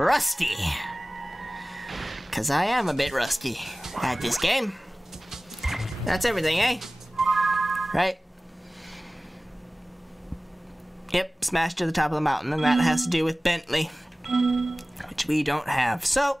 rusty. Because I am a bit rusty at this game. That's everything, eh? Right? Yep, smashed to the top of the mountain, and that has to do with Bentley. Which we don't have. So,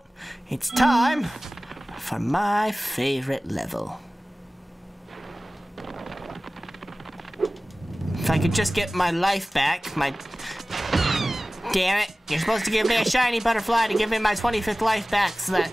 it's time for my favorite level. If I could just get my life back, my... Damn it, you're supposed to give me a shiny butterfly to give me my 25th life back so that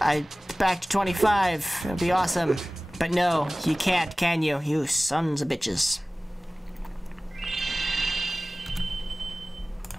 I back to 25. It'd be awesome. But no, you can't, can you? You sons of bitches.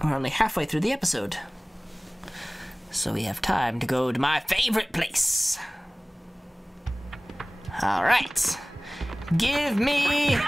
We're only halfway through the episode. So we have time to go to my favorite place. Alright. Give me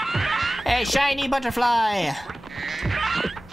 a shiny butterfly.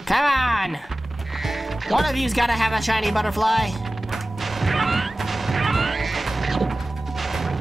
Come on. One of you's gotta have a shiny butterfly.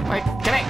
Wait, come here.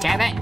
Damn it.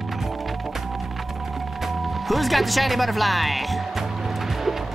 Who's got the shiny butterfly?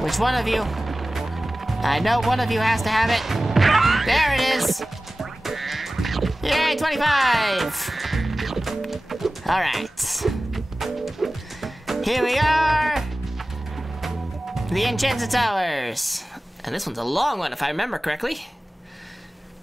Which one of you? I know one of you has to have it. There it is. Yay, 25. All right. Here we are. The Enchanted Towers. And this one's a long one, if I remember correctly.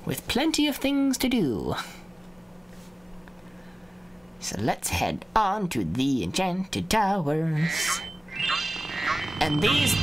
With plenty of things to do. So let's head on to the Enchanted Towers. And these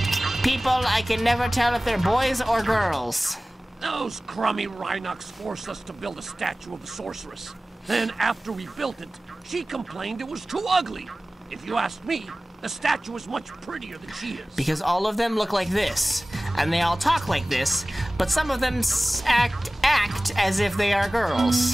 people, I can never tell if they're boys or girls. Those crummy Rhynocs forced us to build a statue of the sorceress. Then, after we built it, she complained it was too ugly. If you ask me, the statue is much prettier than she is. Because all of them look like this, and they all talk like this, but some of them act act as if they are girls.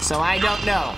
So I don't know.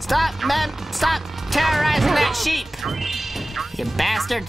Stop, man! Stop terrorizing that sheep! You bastard!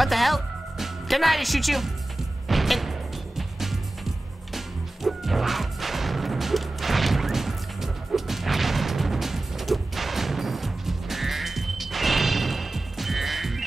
What the hell? Didn't I shoot you? It-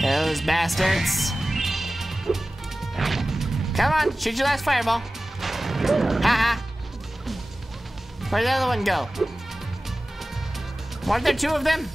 Those bastards. Come on, shoot your last fireball. Haha. Where'd the other one go? Weren't there two of them?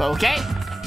Okay.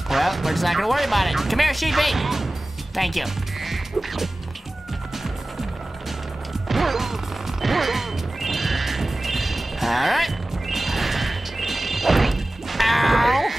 Well, we're just not gonna worry about it. Come here, sheepy. Thank you. All right. Ow!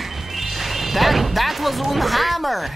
That that was un hammer.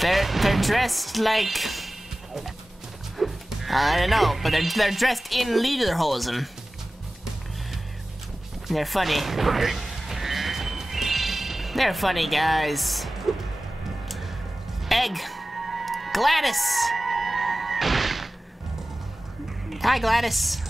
They're they're dressed like I don't know, but they're they're dressed in lederhosen. They're funny. They're funny guys. Egg. Gladys. Hi Gladys.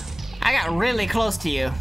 I got really close to you.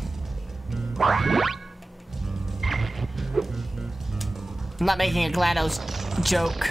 I'm not making a GLaDOS joke.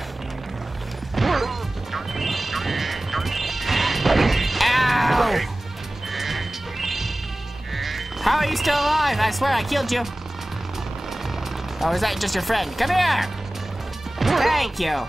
Ow! How are you still alive? I swear I killed you. Or is that just your friend? Come here! Thank you.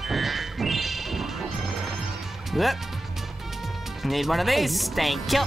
Whoop. Need one of these. Thank you.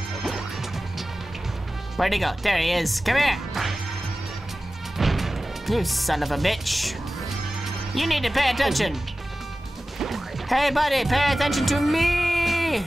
Where'd he go? There he is. Come here. You son of a bitch. You need to pay attention. Hey, buddy, pay attention to me.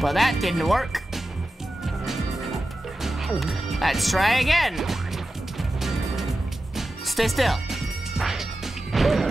Well, that didn't work. Let's try again. Stay still.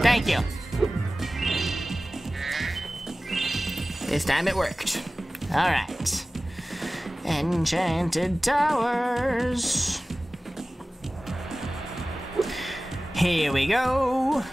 Thank you. This time it worked. All right. Enchanted Towers. Here we go.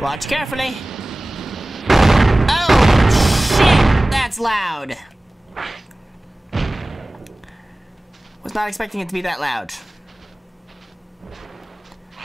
Watch carefully. That's loud. Was not expecting it to be that loud.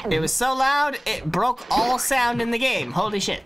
It was so loud, it broke all sound in the game. Holy shit.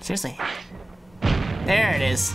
Seriously. There it is.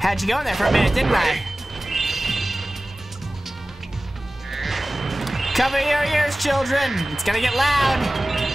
Had you go in there for a minute, didn't I? Cover your ears, children. It's gonna get loud.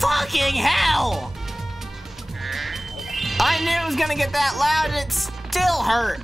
Fucking hell! I knew it was gonna get that loud and it still hurt.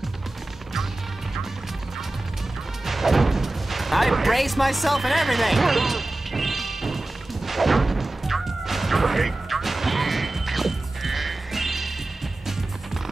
I braced myself and everything.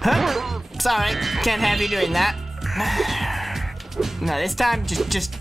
Huh? Sorry, can't have you doing that. No, this time just just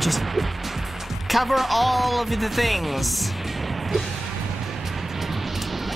just cover all of the things.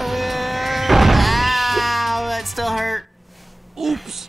Ow, that still hurt. Oops!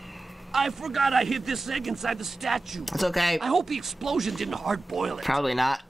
I forgot I hid this egg inside the statue. It's okay. I hope the explosion didn't hard boil it. Probably not.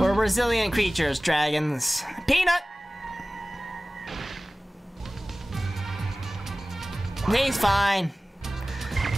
We're resilient creatures, dragons. Peanut! He's fine.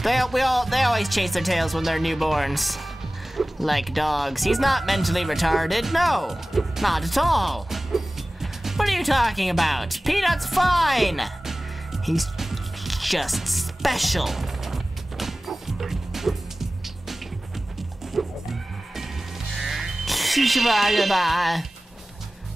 They, we all, they always chase their tails when they're newborns. Like dogs. He's not mentally retarded. No, not at all. What are you talking about? Peanut's fine. He's just special.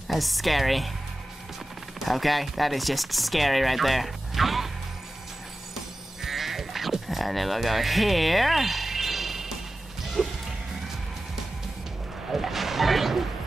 That's scary. Okay, that is just scary right there. And then we'll go here.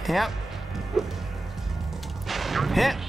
Yep.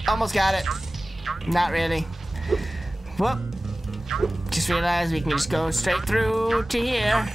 Almost got it. Not really. Whoop. Just realized we can just go straight through to here.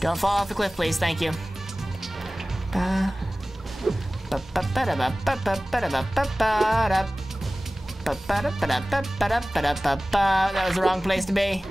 Don't fall off the cliff, please. Thank you. That was the wrong place to be.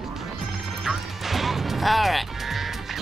Alright.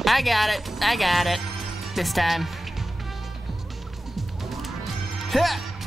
I got it. I got it. This time.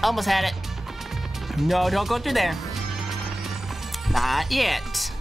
Almost had it. No, don't go through there. Not yet.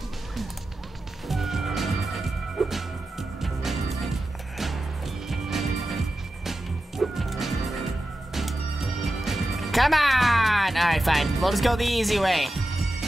Come on! Alright, fine. We'll just go the easy way.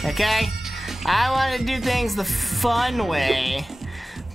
Okay? I want to do things the fun way,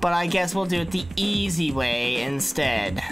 but I guess we'll do it the easy way instead.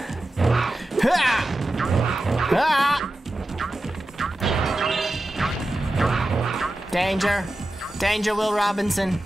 Ha! Danger. Danger, Will Robinson.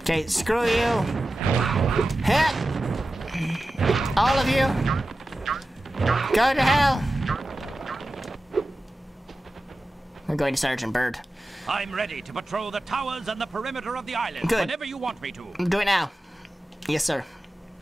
Okay, screw you. Hit! All of you! Go to hell! I'm going to Sergeant Byrd. I'm ready to patrol the towers and the perimeter of the island Good. whenever you want me to. Do it now. Yes, sir.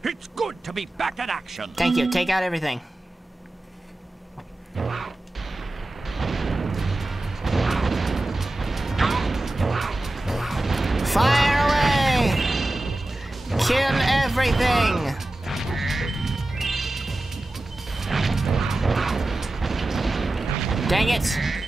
It's good to be back in action. Thank you. Take out everything. Fire away! Kill everything! Dang it!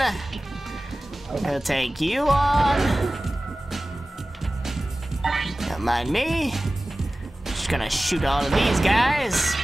And then I'll take you on. Don't mind me. Just gonna shoot all of these guys.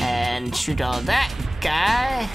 And shoot all that guy.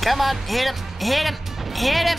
Come on, hit him, hit him, hit him.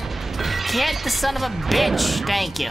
Hit the son of a bitch. Thank you.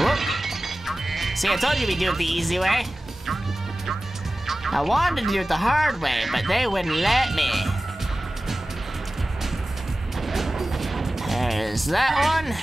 Whoop. See, I told you we'd do it the easy way. I wanted to do it the hard way, but they wouldn't let me. There's that one.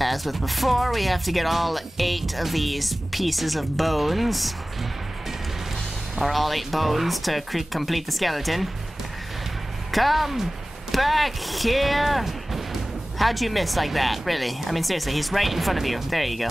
As with before, we have to get all eight of these pieces of bones. Or all eight bones to complete the skeleton. Come back here! How'd you miss like that, really? I mean, seriously, he's right in front of you. There you go.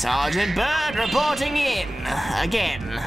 Sergeant Byrd reporting in again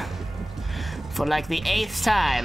for like the eighth time.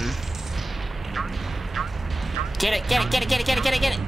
Get it, get it, get it, get it, get it, get it, get it.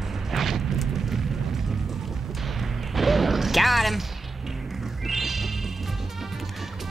Got him.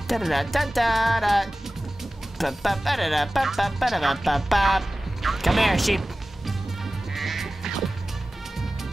Da da da da da da. Ba ba ba da da ba ba ba da ba ba ba. Come here, sheep.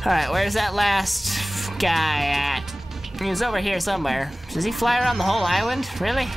Alright, where's that last guy at? He was over here somewhere. Does he fly around the whole island? Really?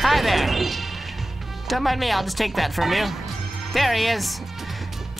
Hi there. Don't mind me, I'll just take that from you. There he is.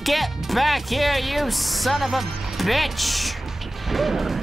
Get back here, you son of a bitch.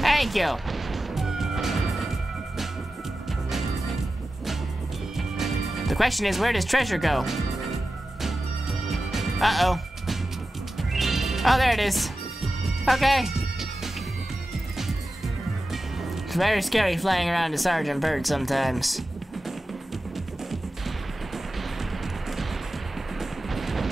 Thank you. The question is, where does treasure go? Uh-oh. Oh, there it is. Okay. It's very scary flying around a Sergeant Byrd sometimes.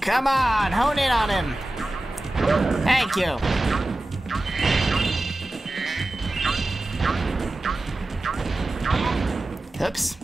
Come on, hone in on him. Thank you. Oops.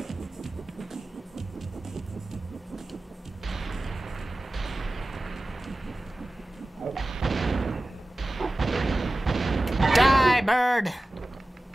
Die, bird!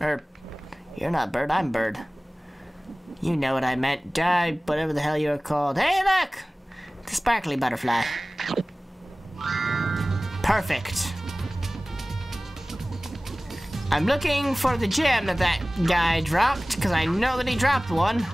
Er, you're not bird, I'm bird. You know what I meant. Die, whatever the hell you're called. Hey, look! The sparkly butterfly. Perfect. I'm looking for the gem that that guy dropped, because I know that he dropped one.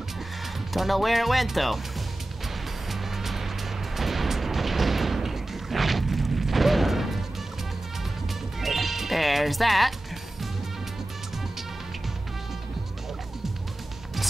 Don't know where it went, though. There's that.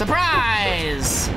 Surprise!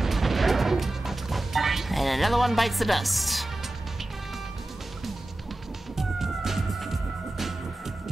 And another one bites the dust.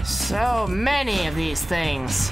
So many of these things.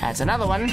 That's another one.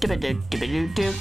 Dibba-doo, dibba-doo-doo.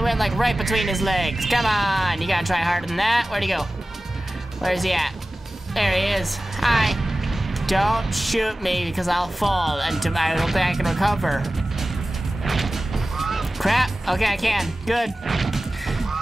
It went like right between his legs. Come on, you gotta try harder than that. Where'd he go? Where's he at? There he is. Hi. Don't shoot me because I'll fall and I don't think I can recover. Crap. Okay, I can. Good.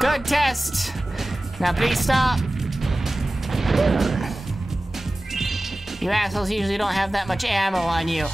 Good test. Now please stop. You assholes usually don't have that much ammo on you.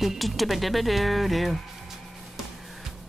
Do do do do do do.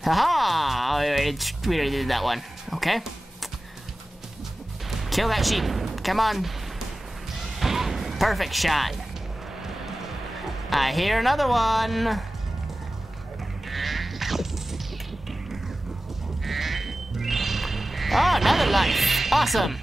Haha! Oh, it's, we already did that one. Okay. Kill that sheep. Come on. Perfect shot. I hear another one. Oh, another life. Awesome.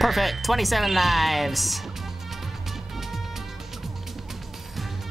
Perfect. 27 lives.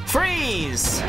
Freeze!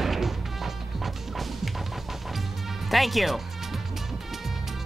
Thank you.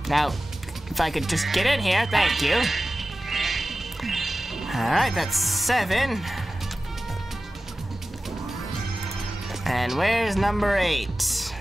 Now, if I could just get in here, thank you. Alright, that's seven. And where's number eight?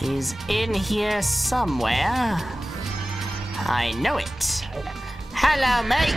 He's in here somewhere. I know it. Hello, mate.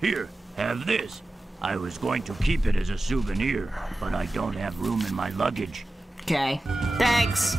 Here, have this. I was going to keep it as a souvenir, but I don't have room in my luggage. Okay. Thanks.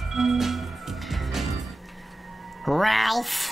Ralph.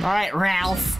Alright, Ralph.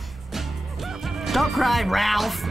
Don't cry, Ralph.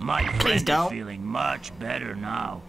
My Please don't. is feeling much better now.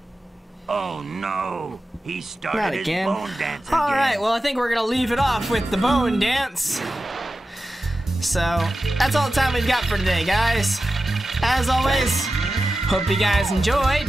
Oh no! He started Not his again. bone dance again. Alright, well, I think we're gonna leave it off with the bone dance. So, that's all the time we've got for today, guys. As always, hope you guys enjoyed.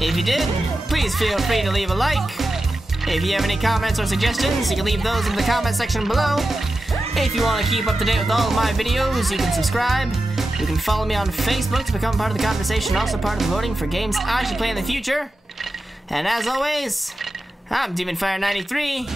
If you did, please feel free to leave a like. If you have any comments or suggestions, you can leave those in the comment section below. If you want to keep up to date with all of my videos, you can subscribe. You can follow me on Facebook to become part of the conversation, also part of the voting for games I should play in the future. And as always, I'm DemonFire93,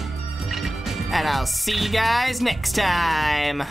and I'll see you guys next time.